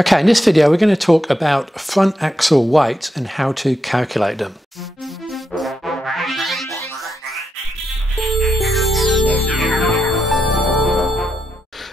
Okay, in this video we're going to talk about front axle weights and how to calculate them.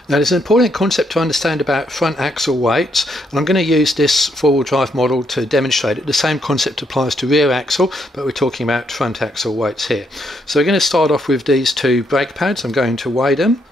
Now there's an important concept to understand about front axle weights and I'm going to use this four-wheel drive model to demonstrate it. The same concept applies to rear axle but we're talking about front axle weights here. So we're going to start off with these two brake pads. I'm going to weigh them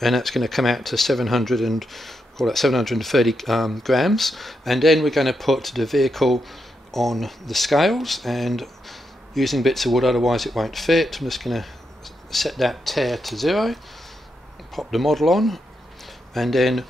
and that's going to come out to 700 and call it 730 um, grams. And then we're going to put the vehicle on the scales and using bits of wood otherwise it won't fit. I'm just going to set that tare to zero pop the model on and then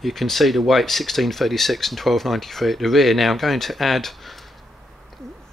you can see the weight 1636 and 1293 at the rear. Now I'm going to add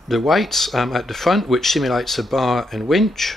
the weights um, at the front which simulates a bar and winch.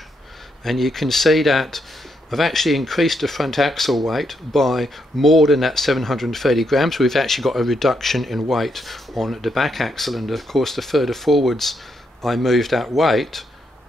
And you can see that I've actually increased the front axle weight by more than that 730 grams. We've actually got a reduction in weight on the back axle and of course the further forwards I move that weight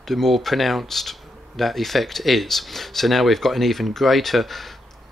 the more pronounced that effect is. So now we've got an even greater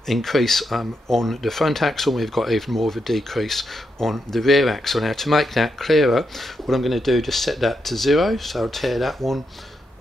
increase um, on the front axle we've got even more of a decrease on the rear axle. Now to make that clearer what I'm going to do just set that to zero so I'll tare that one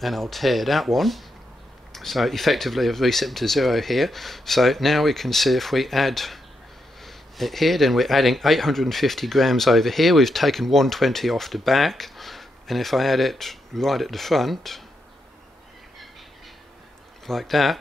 and I'll tare that one so effectively I've reset to zero here. So now we can see if we add it here, then we're adding 850 grams over here. We've taken 120 off the back. And if I add it right at the front, like that,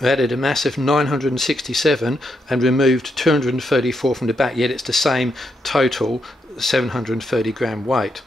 I added a massive 967 and removed 234 from the back, yet it's the same total 730 gram weight.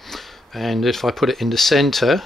And if I put it in the center,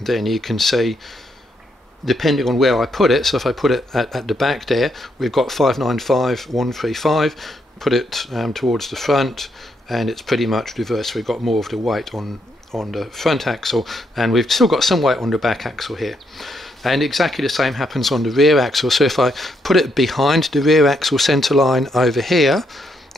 then you can see depending on where I put it. So if I put it at, at the back there, we've got 595, 135. Put it um, towards the front, and it's pretty much reversed. We've got more of the weight on on the front axle, and we've still got some weight on the back axle here. And exactly the same happens on the rear axle. So if I put it behind the rear axle center line over here,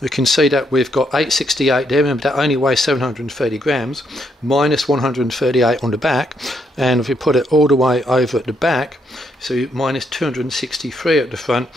we can see that we've got 868 there, remember that only weighs 730 grams, minus 138 on the back, and if we put it all the way over at the back, so minus 263 at the front,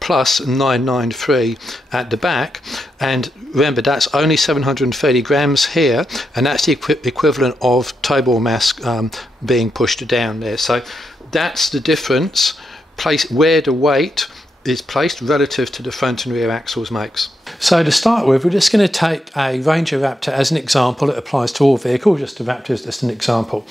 plus 993 at the back, and remember that's only 730 grams here, and that's the equi equivalent of ball mass um, being pushed down there. So that's the difference, place where the weight is placed relative to the front and rear axles makes. So to start with, we're just going to take a Ranger Raptor as an example. It applies to all vehicles, just the Raptor is just an example.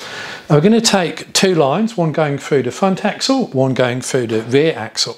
And we're going to take two lines, one going through the front axle, one going through the rear axle.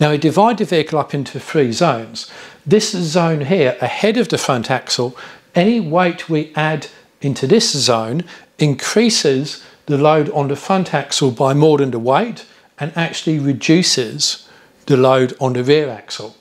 Now we divide the vehicle up into three zones. This zone here, ahead of the front axle, any weight we add into this zone increases the load on the front axle by more than the weight and actually reduces the load on the rear axle.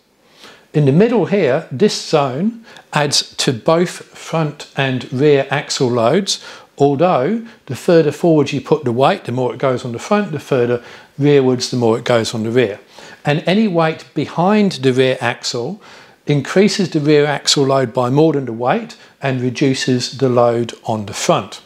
In the middle here, this zone adds to both front and rear axle loads, although the further forward you put the weight, the more it goes on the front, the further rearwards, the more it goes on the rear. And any weight behind the rear axle increases the rear axle load by more than the weight and reduces the load on the front.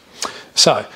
So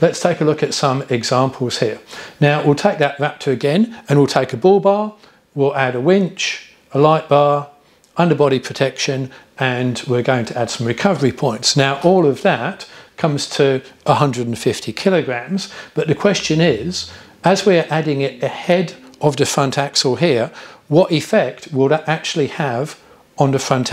let's take a look at some examples here. Now we'll take that Raptor again and we'll take a bull bar we'll add a winch, a light bar, underbody protection, and we're going to add some recovery points. Now, all of that comes to 150 kilograms, but the question is, as we're adding it ahead of the front axle here, what effect will that actually have on the front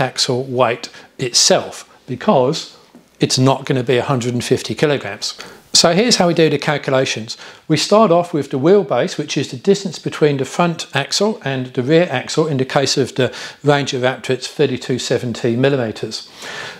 axle weight itself? Because it's not going to be 150 kilograms. So here's how we do the calculations. We start off with the wheelbase, which is the distance between the front axle and the rear axle. In the case of the Ranger Raptor, it's 3270 millimeters.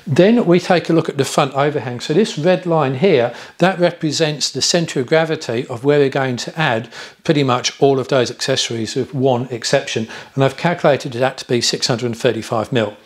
Then we take a look at the front overhang. So this red line here, that represents the center of gravity of where we're going to add pretty much all of those accessories with one exception. And I've calculated that to be 635 mil.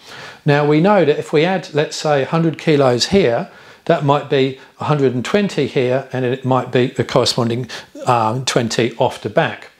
Now we know that if we add, let's say 100 kilos here, that might be 120 here and it might be the corresponding um, 20 off the back.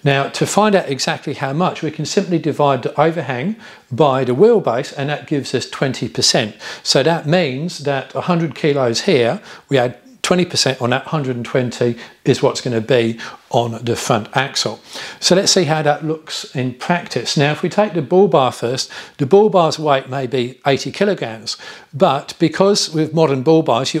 Now to find out exactly how much we can simply divide the overhang by the wheelbase and that gives us 20%. So that means that 100 kilos here we add 20% on that 120 is what's going to be on the front axle. So let's see how that looks in practice. Now, if we take the bull bar first, the bull bar's weight may be 80 kilograms, but because with modern bull bars, you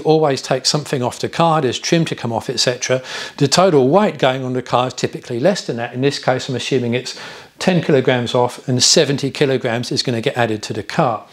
always take something off the car, there's trim to come off, etc. The total weight going on the car is typically less than that. In this case, I'm assuming it's 10 kilograms off and 70 kilograms is going to get added to the car.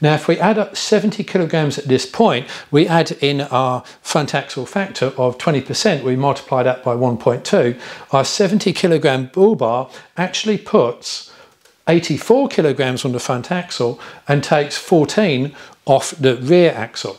Now, if we add up 70 kilograms at this point, we add in our front axle factor of 20%, we multiply that by 1.2, our 70 kilogram bull bar actually puts 84 kilograms on the front axle and takes 14 off the rear axle.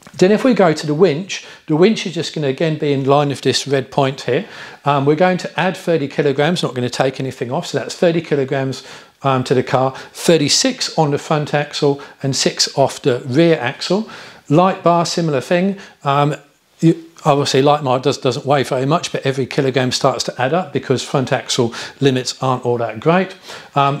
Then if we go to the winch, the winch is just going to again be in line with this red point here. Um, we're going to add 30 kilograms, not going to take anything off. So that's 30 kilograms um, to the car, 36 on the front axle and 6 off the rear axle. Light bar, similar thing. Um, you, obviously light bar does, doesn't weigh very much, but every kilogram starts to add up because front axle limits aren't all that great. Um,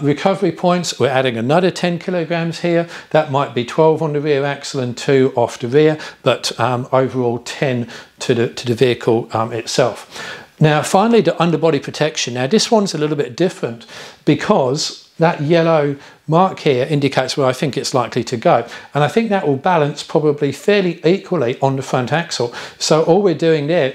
recovery points, we're adding another 10 kilograms here. That might be 12 on the rear axle and 2 off the rear, but um, overall 10 to the, to the vehicle um, itself. Now, finally, the underbody protection. Now, this one's a little bit different because that yellow mark here indicates where I think it's likely to go. And I think that will balance probably fairly equally on the front axle. So all we're doing there,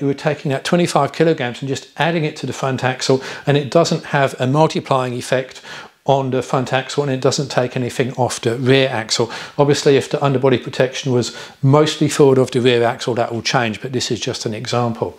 we're taking that 25 kilograms and just adding it to the front axle and it doesn't have a multiplying effect on the front axle and it doesn't take anything off the rear axle. Obviously, if the underbody protection was mostly forward of the rear axle, that will change, but this is just an example.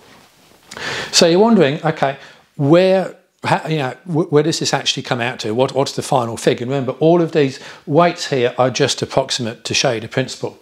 So you're wondering, okay, where how, you know, where does this actually come out to? What, what's the final figure? Remember, all of these weights here are just approximate to show you the principle.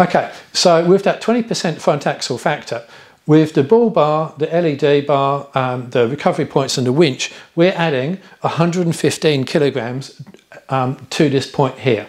Okay, so with that 20% front axle factor, with the bull bar, the LED bar, um, the recovery points and the winch, we're adding 115 kilograms um, to this point here.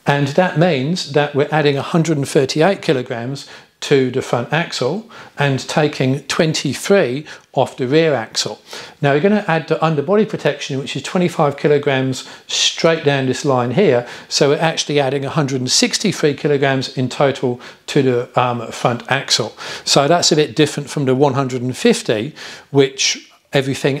And that means that we're adding 138 kilograms to the front axle and taking 23 off the rear axle. Now we're going to add the underbody protection which is 25 kilograms straight down this line here so we're actually adding 163 kilograms in total to the um, front axle. So that's a bit different from the 150 which everything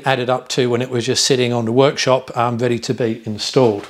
added up to when it was just sitting on the workshop um, ready to be installed.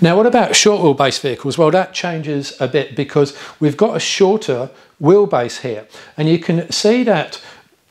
Now, what about short wheelbase vehicles? Well, that changes a bit because we've got a shorter wheelbase here. And you can see that,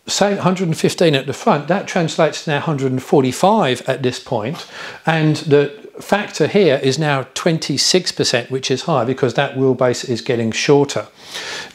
say 115 at the front, that translates to now 145 at this point, And the factor here is now 26%, which is high because that wheelbase is getting shorter.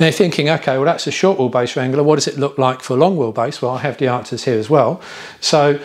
Now you're thinking, okay, well that's a short wheelbase Wrangler. What does it look like for long wheelbase? Well, I have the answers here as well. So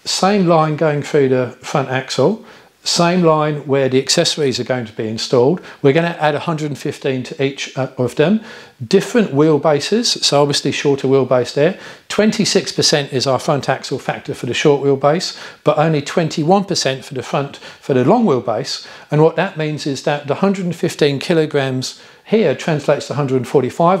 same line going through the front axle, same line where the accessories are going to be installed. We're going to add 115 to each uh, of them. Different wheelbases, so obviously shorter wheelbase there. 26% is our front axle factor for the short wheelbase, but only 21% for the front for the long wheelbase. And what that means is that the 115 kilograms here translates to 145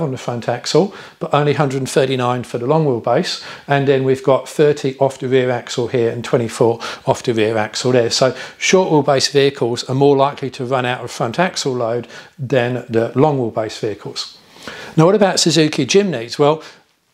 on the front axle, but only 139 for the long wheelbase. And then we've got 30 off the rear axle here and 24 off the rear axle there. So short wheelbase vehicles are more likely to run out of front axle load than the long wheelbase vehicles. Now, what about Suzuki Jimnys? Well,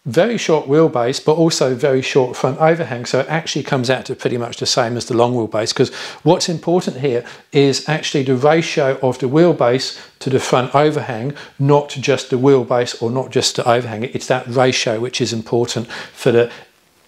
very short wheelbase, but also very short front overhang. So it actually comes out to pretty much the same as the long wheelbase because what's important here is actually the ratio of the wheelbase to the front overhang, not just the wheelbase or not just the overhang. It's that ratio which is important for the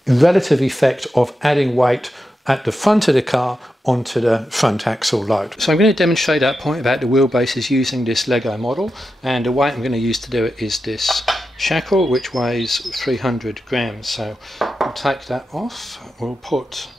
relative effect of adding weight at the front of the car onto the front axle load. So I'm going to demonstrate that point about the wheelbases using this Lego model and the weight I'm going to use to do it is this shackle which weighs 300 grams. So we'll take that off, we'll put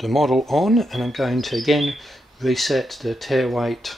the model on and I'm going to again reset the tare weight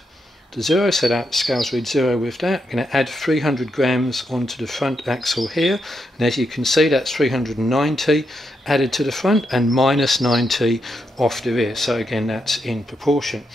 to zero so that scales read zero with that. I'm going to add 300 grams onto the front axle here and as you can see that's 390 added to the front and minus 90 off the rear so again that's in proportion.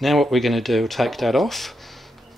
Now what we're going to do, take that off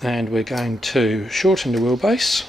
and we're going to shorten the wheelbase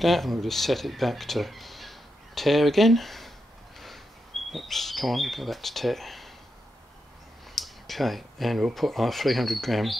that and we'll just set it back to tare again Oops, come on, go back to tare Okay, and we'll put our 300 gram,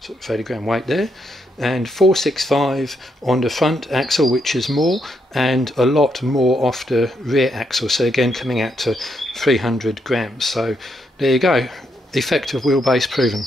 30 gram weight there, and 465 on the front axle, which is more, and a lot more off the rear axle. So again, coming out to 300 grams. So there you go, effective wheelbase proven.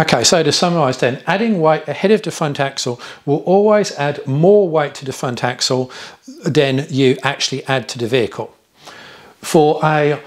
Okay, so to summarise then, adding weight ahead of the front axle will always add more weight to the front axle than you actually add to the vehicle. For a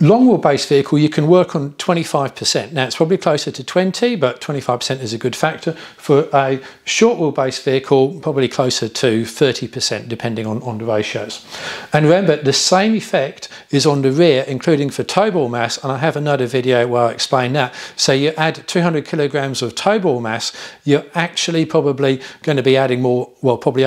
long wheelbase vehicle, you can work on 25%. Now, it's probably closer to 20, but 25% is a good factor. For a short wheelbase vehicle, probably closer to 30%, depending on, on the ratios. And remember, the same effect is on the rear, including for tow ball mass, and I have another video where I explain that. So you add 200 kilograms of tow ball mass, you're actually probably going to be adding more, well, probably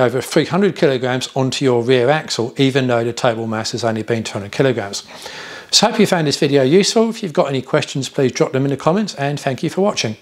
over 300 kilograms onto your rear axle, even though the tow ball mass has only been 200 kilograms. So I hope you found this video useful. If you've got any questions, please drop them in the comments and thank you for watching.